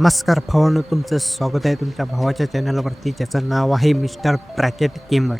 नमस्कार भावानं तुमचं स्वागत आहे तुमच्या भावाच्या चॅनलवरती ज्याचं नाव आहे मिस्टर ब्रॅकेट गेमर.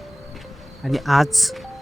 आणि आज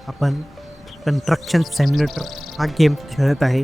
आपण कन्स्ट्रक्शन सॅम्युलेटर हा गेम खेळत आहे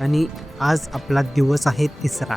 आणि आज आपला दिवस आहे तिसरा.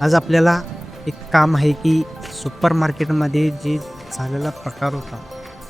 आज आपल्याला एक काम आहे की सुपर मार्केटमध्ये जे झालेला प्रकार होता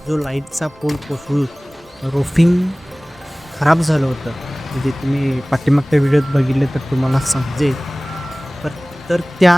जो लाईटचा पोल कोसळून रोफिंग खराब झालं होतं. म्हणजे तुम्ही पाठीमागच्या व्हिडिओत बघितले तर तुम्हाला समजेल. तर त्या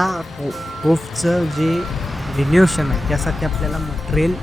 होफचं जे रिन्युएशन आहे त्यासाठी आपल्याला मटेरियल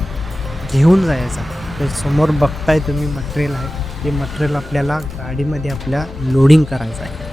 घेऊन जायचं आहे. तर समोर बघताय तुम्ही मटेरियल आहे ते मटेरियल आपल्याला गाडीमध्ये आपल्या लोडिंग करायचं आहे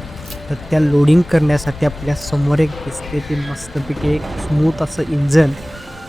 तर त्या लोडिंग करण्यासाठी आपल्यासमोर एक दिसते ते मस्तपैकी एक स्मूथ असं इंजन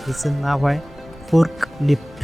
त्याचं नाव आहे फोर्क लिफ्ट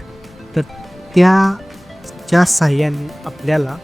तर त्याच्या साह्याने आपल्याला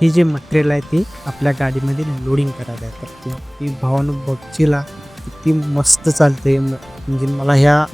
हे जे मटेरियल आहे ते आपल्या गाडीमध्ये लोडिंग करायला तर ती- ती भावानं बघचीला किती मस्त चालते. इंजिन म्हणजे मला ह्या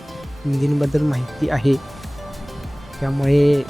इंजिनबद्दल माहिती आहे. त्यामुळे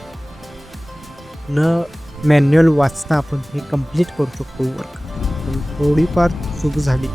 न मॅन्युअल वाचता आपण हे कंप्लीट करू शकतो वर्क पण थोडीफार चूक झाली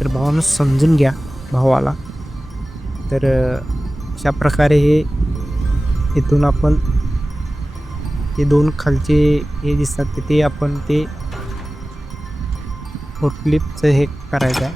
तर भावानं समजून घ्या भावाला. तर अशा प्रकारे हे इथून आपण ते दोन खालचे हे दिसतात ते- आपण ते फोटक्लिपचं हे करायचं आहे.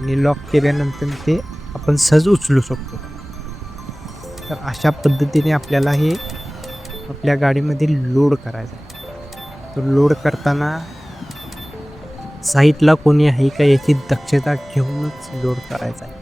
आणि लॉक केल्यानंतर ते आपण सहज उचलू शकतो. तर अशा पद्धतीने आपल्याला हे आपल्या गाडीमध्ये लोड करायचं आहे. तर लोड करताना साईटला कोणी आहे का याची दक्षता घेऊनच लोड करायचा आहे.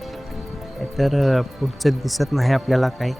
तर पुढचं दिसत नाही आपल्याला काही.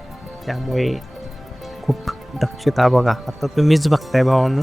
त्यामुळे खूप दक्षता बघा. आता तुम्हीच बघताय भावानं.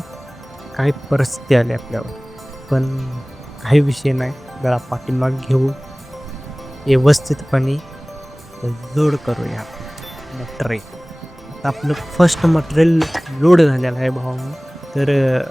काय परिस्थिती आली आपल्यावर. पण काही विषय नाही. जरा पाठिंबा घेऊ. व्यवस्थितपणे लोड करूया. मटेरियल आता आपलं फर्स्ट मटेरियल लोड झालेलं आहे भावानं. तर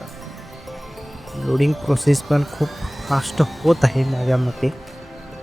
लोडिंग प्रोसेस पण खूप फास्ट होत आहे माझ्या मते.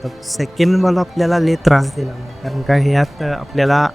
तर सेकंड मला आपल्याला लय त्रास दिला. कारण का ह्यात आपल्याला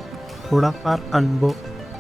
थोडाफार अनुभव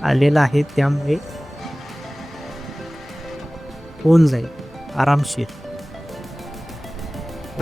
आलेला आहे त्यामुळे होऊन जाईल. आरामशीर.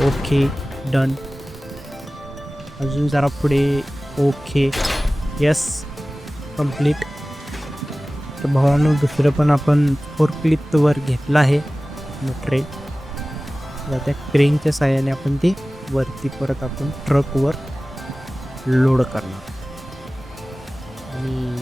Okay done. अजून जरा पुढे. Okay yes complete. तर भावानं दुसरं पण आपण फोर क्लिपवर घेतलं आहे ट्रेन त्या क्रेनच्या साह्याने आपण ते वरती परत आपण ट्रकवर लोड करणार. आणि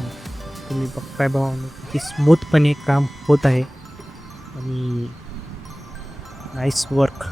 तुम्ही बघताय भावानं किती स्मूथपणे काम होत आहे. आणि नाईस वर्क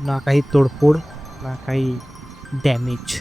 ना काही तोडफोड ना काही डॅमेज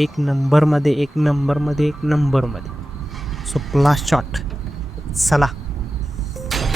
एक नंबरमध्ये एक नंबरमध्ये एक नंबरमध्ये सो प्लास शॉट चला.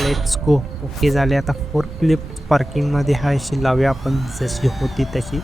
लेट्स गो ओके झाले आता फोर क्लिप पार्किंगमध्ये हा अशी लावूया आपण जशी होती तशी.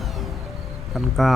कारण का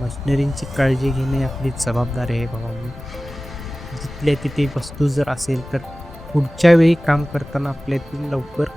मशिनरींची काळजी घेणे आपली जबाबदारी आहे बाबा. जिथल्या तिथे वस्तू जर असेल तर पुढच्या वेळी काम करताना आपल्या ती लवकर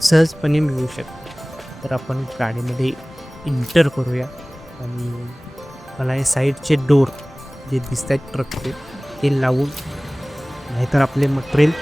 सहजपणे मिळू शकते. तर आपण गाडीमध्ये इंटर करूया आणि मला हे साईडचे डोर जे दिसत आहेत ट्रकचे ते लावून नाहीतर आपले मटेरियल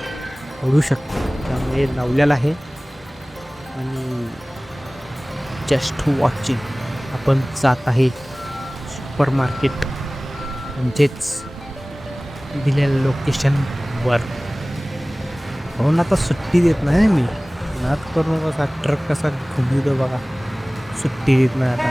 ओढू शकते. त्यामुळे लावलेलं आहे आणि जस्ट वॉचिंग आपण जात आहे सुपर मार्केट म्हणजेच दिलेल्या लोकेशनवर म्हणून आता सुट्टी देत नाही मी. नात करून कसा ट्रक कसा घुमवतो बघा. सुट्टी देत नाही आता.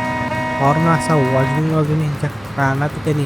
हॉर्न असा वाजून वाजून यांच्या कानात त्यांनी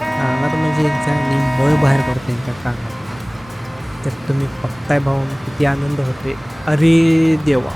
कानात म्हणजे यांच्या निंबळ बाहेर पडतो यांच्या कानात. तर तुम्ही बघताय भाऊन किती आनंद होते अरे देवा!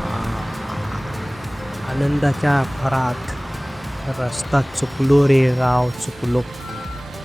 आनंदाच्या भरात. रस्ता चुकलो रे राव चुकलो.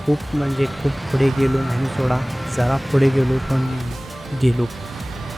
खूप म्हणजे खूप पुढे गेलो नाही थोडा जरा पुढे गेलो पण गेलो.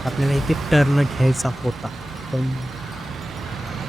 आपल्याला इथे टर्न घ्यायचा होता पण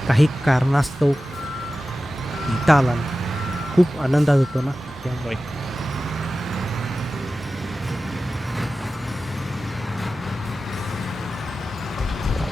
काही कारणास्तव इथं आला नाही. खूप आनंदात होतो ना त्यामुळे.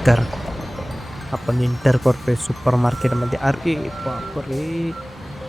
तर आपण इंटर करतोय सुपर मार्केटमध्ये अरे बापरे.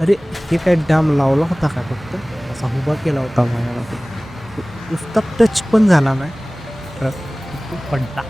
अरे हे काय डॅम लावला होता का फक्त? असा उभा केला होता माझ्यामध्ये नुसता टच पण झाला नाही. ट्रक पडला.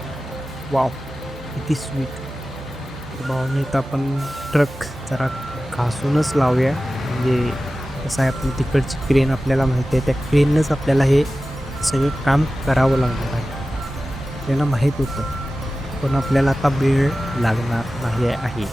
वाव किती स्वीट भावनेत तर आपण ट्रक जरा घासूनच लावूया. म्हणजे कसं आहे आपण तिकडची क्रेन आपल्याला माहिती आहे. त्या क्रेननंच आपल्याला हे सगळं काम करावं लागणार आहे. आपल्याला माहीत होतं. पण आपल्याला आता वेळ लागणार नाही आहे.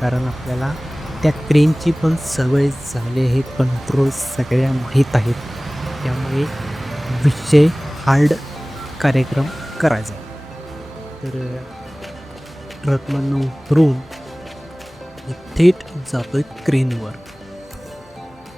कारण आपल्याला त्या क्रेनची पण सवय झाली हे कंट्रोल सगळ्या माहीत आहेत. त्यामुळे विषय हार्ड कार्यक्रम करायचा. तर ट्रकमधनं उतरून थेट जातो आहे क्रेनवर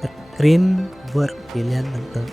तर क्रेनवर गेल्यानंतर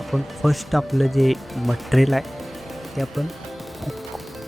आपण फर्स्ट आपलं जे मटेरियल आहे ते आपण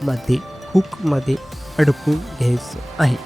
मध्ये हुकमध्ये अडकून घ्यायचं आहे.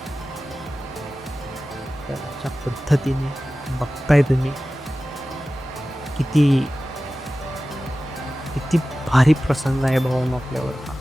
तर अशा पद्धतीने बघताय तुम्ही. किती किती भारी प्रसंग आहे भाऊ आपल्यावर हा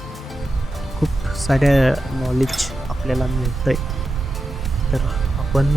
खूप साऱ्या नॉलेज आपल्याला मिळतंय. तर आपण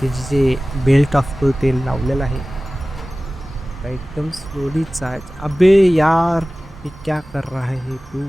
त्याची जे बेल्ट असतो ते लावलेलं आहे एकदम स्लोली चाय अबे यार ये क्या कर रहा है तू?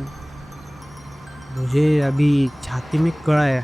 मुझे अभी छाती में कळा आहे.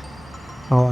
हो,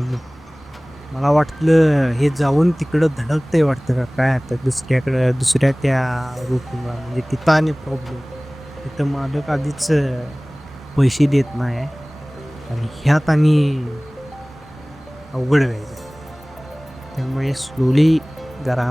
मला वाटलं हे जाऊन तिकडं धडकतंय वाटतं. का काय आता दुसऱ्याकडं दुसऱ्या त्या रूटला म्हणजे तिथं आणि प्रॉब्लेम तिथं मालक आधीच पैसे देत नाही. आहे आणि ह्यात आणि अवघड व्हायचं. त्यामुळे स्लोली जरा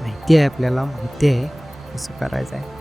माहिती आहे आपल्याला माहिती आहे कसं करायचं आहे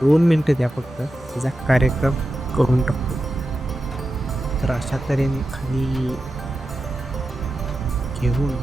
दोन मिनटं द्या फक्त. त्याचा कार्यक्रम करून टाकतो. तर अशा तऱ्हेने खाली घेऊन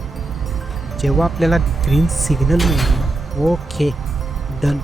जेव्हा आपल्याला ग्रीन सिग्नल मिळाला ओके डन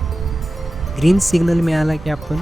ग्रीन सिग्नल मिळाला की आपण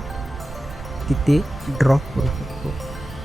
तिथे ड्रॉप करू शकतो.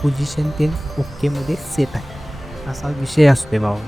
पोझिशन ते ओकेमध्ये सेट आहे. असा विषय असतो भाऊ.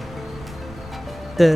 तर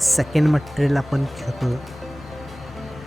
सेकंड मटेरियल आपण घेतो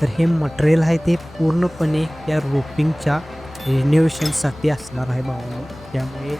तर हे मटेरियल आहे ते पूर्णपणे या रोपिंगच्या रिन्युएशनसाठी असणार आहे भावांनो त्यामुळे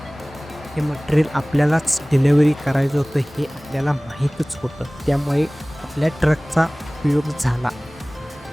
हे मटेरियल आपल्यालाच डिलेवरी करायचं होतं हे आपल्याला माहीतच होतं. त्यामुळे आपल्या ट्रकचा उपयोग झाला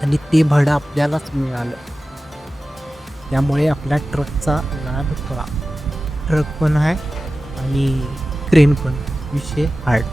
आणि ते भाडं आपल्यालाच मिळालं. त्यामुळे आपल्या ट्रकचा लाभ कळा ट्रक पण आहे आणि क्रेन पण. विषय हार्ड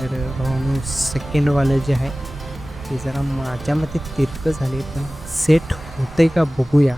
तर भाऊ सेकंडवालं जे आहे ते जरा माझ्या मते तिरकं झाले पण सेट होतं आहे का बघूया.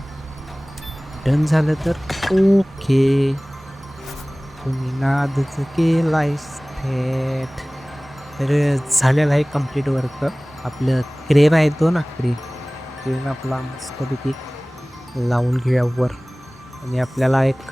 डन झालं तर ओके. तुम्ही नादच केलायस थेट. तर झालेलं आहे कंप्लीट वर्क आपलं क्रेन आहे तो ना क्रेन क्रेन आपला मस्तपैकी लावून घेऊया वर. आणि आपल्याला एक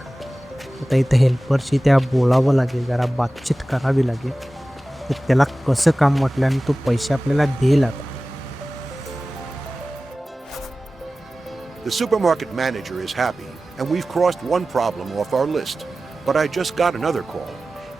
आता इथं हेल्परशी त्या बोलावं लागेल जरा बातचीत करावी लागेल. तर त्याला कसं काम वाटलं आणि तो पैसे आपल्याला देईल आता. The supermarket manager is happy, and we've crossed one problem off our list. But I just got another call.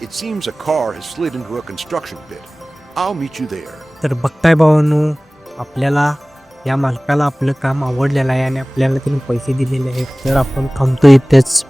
It seems a car has slid into a construction pit. I'll meet you there. तर बघताय भावांनो आपल्याला या मालकाला आपलं काम आवडलेलं आहे आणि आपल्याला त्याने पैसे दिलेले आहेत तर आपण थांबतो इथेच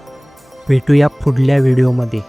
भेटूया पुढल्या व्हिडिओमध्ये